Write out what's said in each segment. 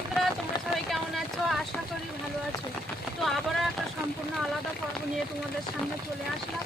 বন্ধুরা তোমরা সবাই কেমন আছো? আশা করি ভালো আছো। তো আবারও একটা সম্পূর্ণ আলাদা পর্ব নিয়ে তোমাদের সামনে চলে আসলাম।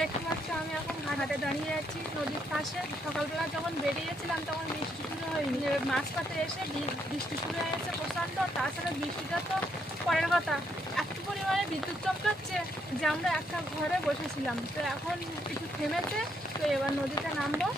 দেখতে পাচ্ছ, আমি এখন ঘাটে দাঁড়িয়ে আছি, নদীর পাশে। সকালবেলা যখন বেরিয়েছিলাম, তখন বৃষ্টি শুরু হয়নি। এবার মাঝপথে এসে বৃষ্টি শুরু হয়েছে প্রচণ্ড। তাছাড়া বৃষ্টিটা তো পরের কথা। এত পরিমাণে বিদ্যুৎ চমকাচ্ছে যে আমরা একটা ঘরে বসেছিলাম। তো এখন একটু থেমেছে, তো এবার নদীতে নামবো।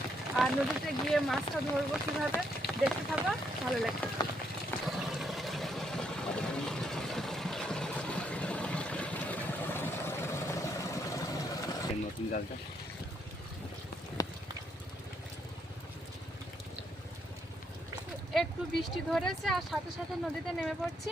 আর নদীতে গিয়ে মাছটা ধরবো কীভাবে, দেখতে থাকব ভালো লাগবে। নতুন জালটা একটু বৃষ্টি ধরেছে আর সাথে সাথে নদীতে নেমে পড়ছি।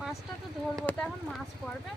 মাছটা তো ধরবো, তো এখন মাছ পড়বে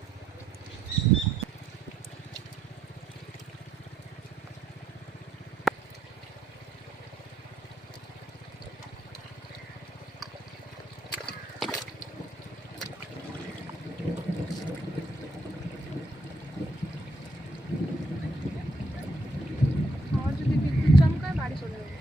আমার যদি বিদ্যুৎ চমকায় বাড়ি চলে যাব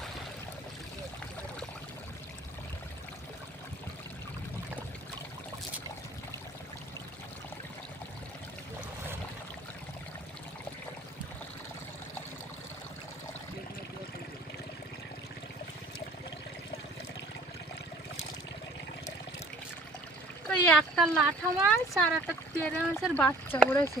এই একটা লাঠা মাছ আর একটা তেরে মাছের বাচ্চা উড়েছে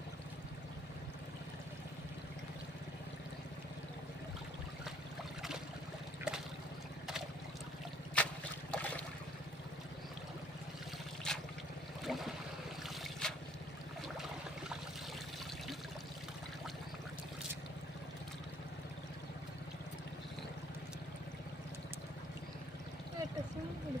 একটা চিংড়ি।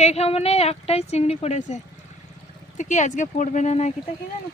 এখানে একটাই চিংড়ি পড়েছে। তো কি আজকে পড়বে না নাকি তা কি জানো?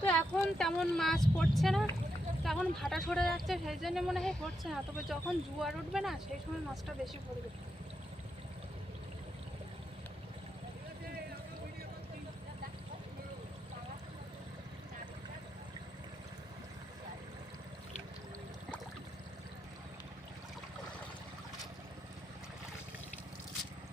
তো এখন তেমন মাছ পড়ছে না। তো এখন ভাটা সরে যাচ্ছে, সেই জন্য মনে হয় পড়ছে না। তবে যখন জোয়ার উঠবে না, সেই সময় মাছটা বেশি পড়বে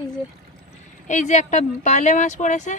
এই যে এই যে একটা বালে মাছ পড়েছে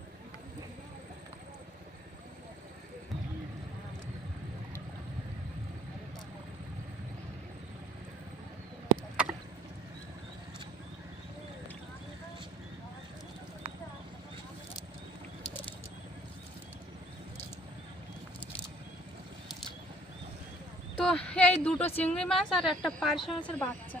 এই দুটো চিংড়ি মাছ আর একটা পারশে মাছের বাচ্চা।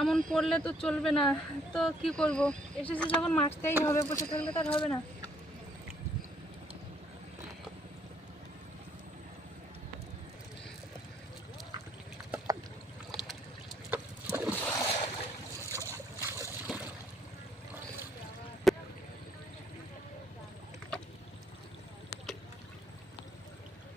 এমন পড়লে তো চলবে না। তো কি করব? এসেছে যখন মারতেই হবে, বসে থাকলে তো আর হবে না।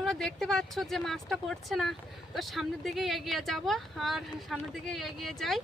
তোমরা দেখতে পাচ্ছ যে মাছটা পড়ছে না। তো সামনের দিকে এগিয়ে যাব আর সামনের দিকে এগিয়ে যাই।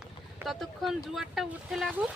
ততক্ষণ জোয়ারটা উঠতে লাগুক।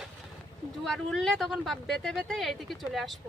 জোয়ার উঠলে তখন বেতে বেতে এইদিকে চলে আসব।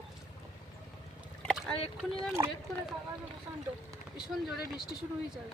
আর এক্ষুনি মেঘ করে কাকা প্রচণ্ড ভীষণ জোরে বৃষ্টি শুরু হয়ে যাবে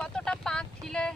কতটা পাক ফিলে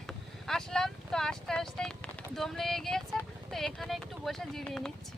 আসলাম তো আস্তে আস্তেই দম লেগে গিয়েছে তো এখানে একটু বসে জিরিয়ে নিচ্ছি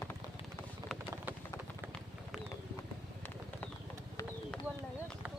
বল লাগে তো।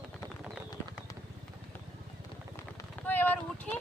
তো এবার উঠি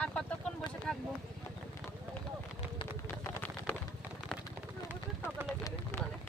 আর কতক্ষণ বসে থাকব সকালে বেরিয়েছি অনেক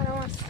আরাম আছে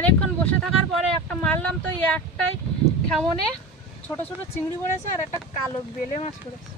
অনেকক্ষণ বসে থাকার পরে একটা মারলাম তো এই একটাই খেমনে ছোট ছোট চিংড়ি পড়েছে আর একটা কালো বেলে মাছ পড়েছে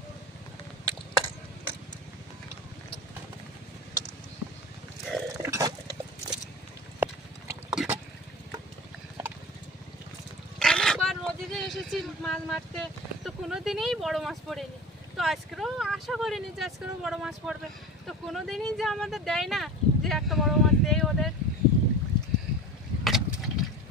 অনেকবার নদীতে এসেছি মাছ মারতে তো কোনোদিনই বড় মাছ পড়েনি তো আজকেরও আশা করিনি যে আজকেরও বড় মাছ পড়বে তো কোনোদিনই যে আমাদের দেয় না যে একটা বড় মাছ দেয় ওদের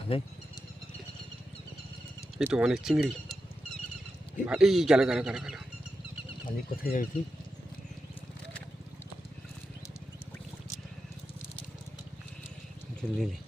ভালোই এই তো অনেক চিংড়ি। ভালোই গেল গেল গেল গেল। কালি কোথায় যাইছি? জলদি নে।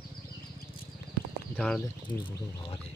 দাঁড়ালে তুমি বড় বাবা রে।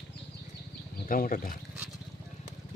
মোটা মোটা ডাক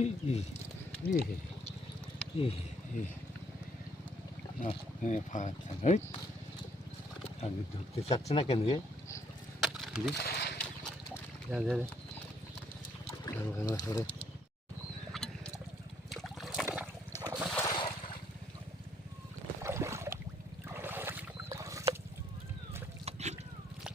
ই ই ই ই ই আমি ধরতে চাচ্ছে না কেন রে? দি যা যা যা। আমরা সরে কি Get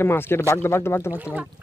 a mask, get a bag, the bag, the bag, the bag, the bag.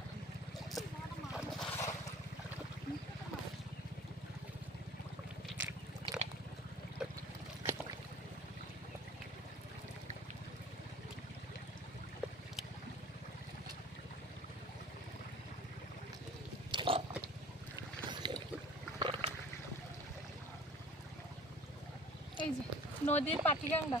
নদীর পাটিগাঙ্গা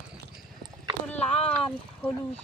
তো লাল হলুদ।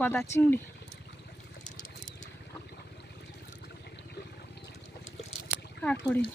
গদা চিংড়ি। করিনি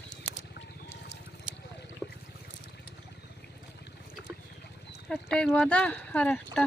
একটাই গদা আর একটা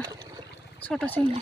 ছোট চিংড়ি।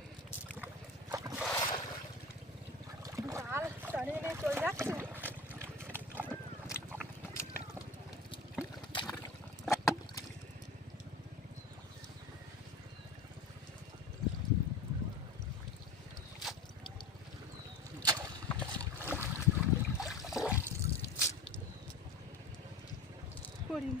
করিনি।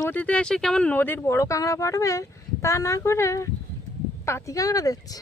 নদীতে এসে কেমন নদীর বড় কাঁকড়া পারবে তা না করে পাতি কাঁকড়া দিচ্ছে।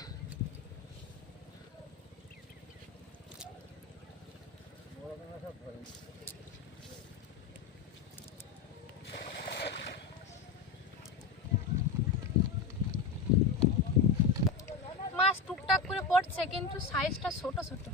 মাছ টুকটাক করে পড়ছে, কিন্তু সাইজটা ছোট ছোট।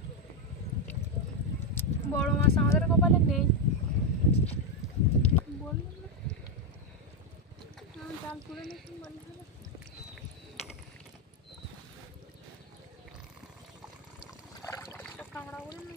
বড় মাছ আমাদের কপালে নেই বললাম না হ্যাঁ, জাল তুলে নিয়েছি বললে হবে একটা কাঁকড়া বলে না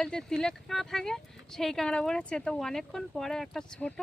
খালের যে তিলে কাঁকড়া থাকে, সেই কাঁকড়া পড়েছে তো অনেকক্ষণ পরে একটা ছোট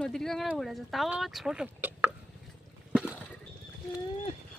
নদীর কাঁকড়া পড়েছে তাও আবার ছোট।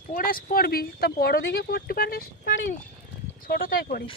পড়েস পড়বি। তা বড় দিকে পড়তে পারিস? পারিনি। ছোটোটাই পড়িস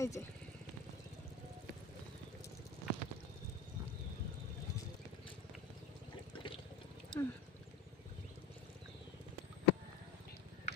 এই যে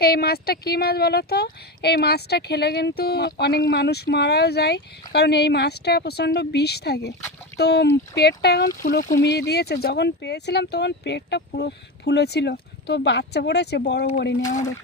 এই মাছটা কি মাছ বলো তো? এই মাছটা খেলে কিন্তু অনেক মানুষ মারাও যায়, কারণ এই মাছটা প্রচণ্ড বিষ থাকে। তো পেটটা এখন ফুলো কমিয়ে দিয়েছে। যখন পেয়েছিলাম তখন পেটটা পুরো ফুলো ছিল। তো বাচ্চা পড়েছে, বড় পড়েনি আমাদের।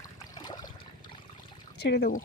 ছেড়ে দেবো।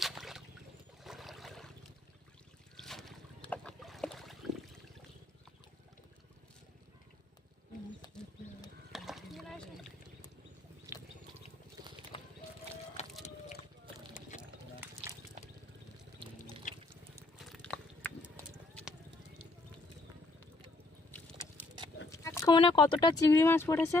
মনে কতটা চিংড়ি মাছ পড়েছে?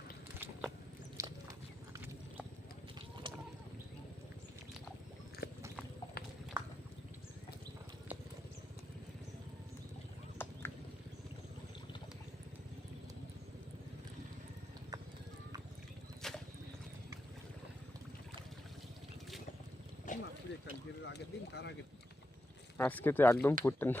আজকে তো একদম ফুটতেন না।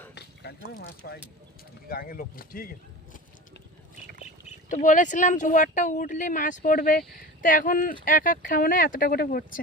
তো বলেছিলাম জোয়ারটা উঠলে মাছ পড়বে, তো এখন এক এক খাওয়ানে এতটা করে পড়ছে।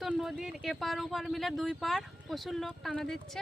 তো নদীর এপার ওপার মিলে দুই পার প্রচুর লোক টানা দিচ্ছে।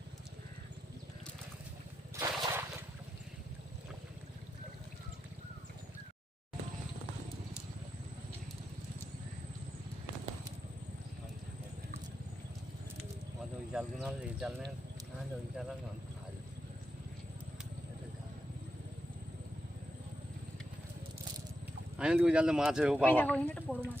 ওই আমি ওই জালে মাছ হবে বাবা দেখো ওখানে একটা বড় মাছ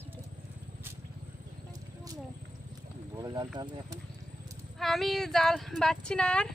বড় জাল টানলে এখন? আমি জাল বাচ্ছি না আর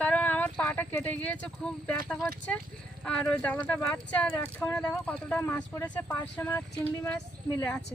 কারণ আমার পাটা কেটে গিয়েছে খুব ব্যথা হচ্ছে। আর ওই ডালাটা বাচ্চা আর এক খাওয়ানে দেখো কতটা মাছ পড়েছে পার্শে মাছ চিংড়ি মাছ মিলে আছে।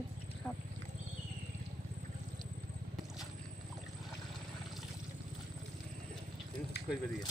করবে দিয়ে।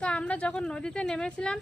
তো আমরা যখন নদীতে নেমেছিলাম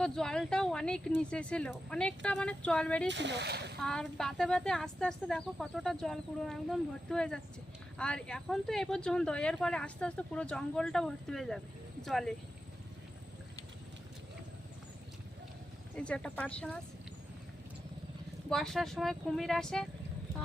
তো জলটাও অনেক নিচে ছিল, অনেকটা মানে জল বেরিয়েছিল। আর বাতে বাতে আস্তে আস্তে দেখো কতটা জল পুরো একদম ভর্তি হয়ে যাচ্ছে। আর এখন তো এই পর্যন্ত, এর ফলে আস্তে আস্তে পুরো জঙ্গলটা ভর্তি হয়ে যাবে জলে। এই যে একটা পার্শে মাছ। বর্ষার সময় কুমির আসে,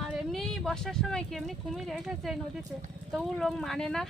আর এমনি বর্ষার সময় কি, এমনি কুমির এসেছে নদীতে। তবু লোক মানে না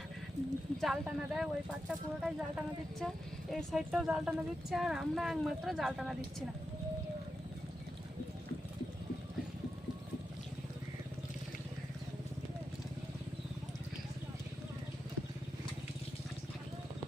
জাল টানা দেয়, ওই পাটটা পুরোটাই জাল টানা দিচ্ছে। এই সাইডটাও জাল টানা দিচ্ছে আর আমরা একমাত্র জাল টানা দিচ্ছি না।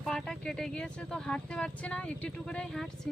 পাটা কেটে গিয়েছে তো হাঁটতে পারছি না, একটু একটু হাঁটছি।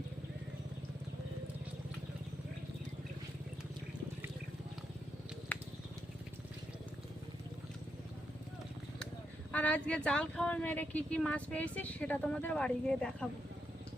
আজকে জাল খাওয়ার মেরে কি কি মাছ পেয়েছি সেটা তোমাদের বাড়ি গিয়ে দেখাবো।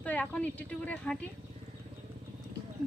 তো এখন একটু করে হাঁটি।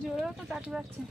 জোরেও তো চাটি পাচ্ছে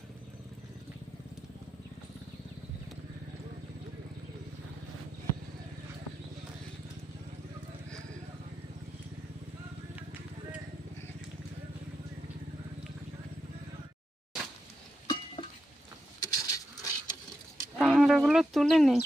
তুলে নেই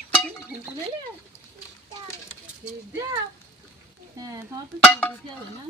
হ্যাঁ তোমার তো দিতে হবে না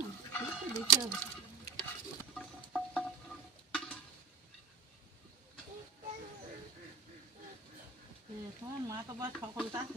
দিতে হবে তোমার মা তো বা সকল দেয়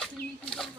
তুমি কি করব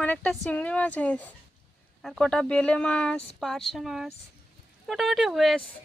অনেকটা চিংড়ি মাছ হয়েছে। আর কটা বেলে মাছ, পার্শে মাছ, মোটামুটি হয়েছে।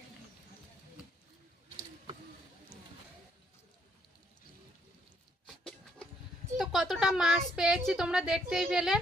তো কতটা মাছ পেয়েছি তোমরা দেখতেই পেলে।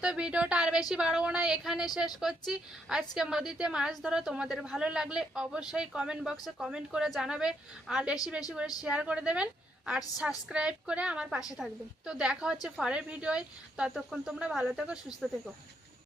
তো ভিডিওটা আর বেশি বাড়বো না, এখানে শেষ করছি। আজকে নদীতে মাছ ধরো তোমাদের ভালো লাগলে অবশ্যই কমেন্ট বক্সে কমেন্ট করে জানাবে আর বেশি বেশি করে শেয়ার করে দেবেন। আর সাবস্ক্রাইব করে আমার পাশে থাকবে। তো দেখা হচ্ছে পরের ভিডিওয়। ততক্ষণ তোমরা ভালো থেকো, সুস্থ থেকো।